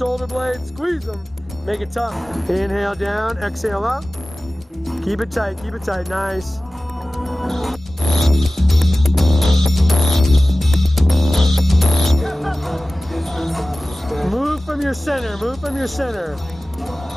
shoulder blades, squeeze them, make it tough. Inhale down, exhale up. Keep it tight, keep it tight, nice. Move from your center, move from your center.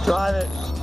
Drive it.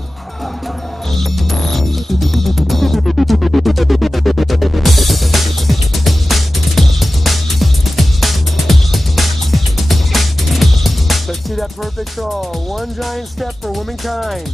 See that perfect crawl. One giant step for womankind.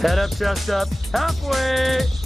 Head up, chest up, halfway.